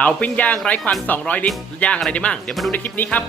เตาปิ้งย่างไร้ควัน 200 ลิตร ย่างอะไรได้บ้าง เดี๋ยวมาดูในคลิปนี้ครับ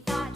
All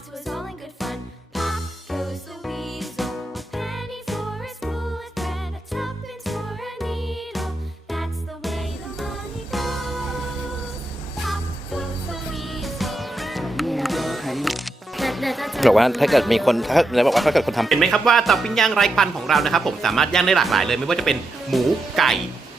บอกว่าถ้าเกิดมีคนถ้าแล้วบอกว่าถ้าเกิดคนทำเห็นไหมครับว่าเตาปิ้งย่างไร้ควันของเรานะครับ ผมสามารถย่างได้หลากหลายเลย ไม่ว่าจะเป็นหมูไก่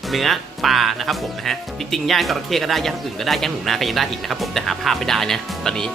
เนื้อปลานะครับผมนะฮะจริงๆย่างจระเข้ก็ได้ย่างอื่นก็ได้ย่างหนูนาก็ยังได้อีกนะครับผมแต่หาภาพไม่ได้นะตอนนี้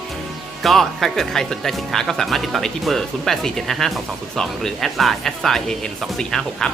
ก็ถ้าเกิดใครสนใจสินค้าก็สามารถติดต่อได้ที่เบอร์ 0847552202 หรือแอดไลน์ a n 2 4 5 6ครับ